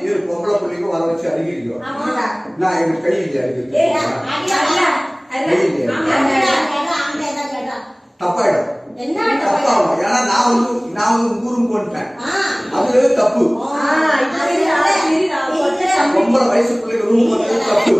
இது பொம்பளை பிள்ளைக்கும் வர வச்சு அருகிலியோ நான் எனக்கு கை இல்லையா தப்பாயிடும். நான் வந்து நான் வந்து ஊரும் போட்டேன் அது தப்பு. பொம்பளை வயசு தப்பு.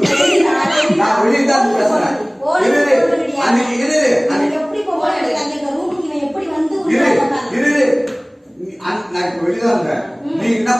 நான் வெளியே தான் பேசுறேன். இரு இரு. இரு நான் இப்ப வெளியே தான் இருந்தேன் நீங்க என்ன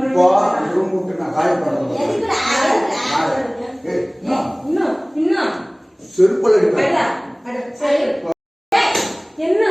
இப்போ ரூமுக்கு நான் காய பண்ணுறேன் செருப்பல் எடுப்பேன். என்ன?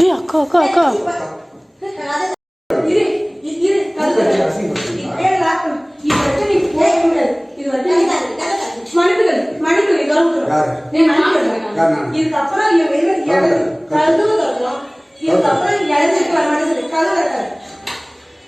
ஏ அக்கா அக்கா அக்கா. இதுக்கப்புறம் கழுதும் திறக்கலாம் இதுக்கப்புறம் இடத்துக்கு வர மாட்டேங்குது. கழுவு இருக்காது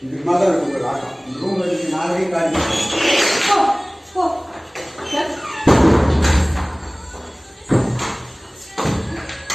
இந்த மாதிரி இருக்கும் ரூம் இருக்கு நாளைக்கு காலி.